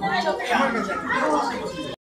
哎呀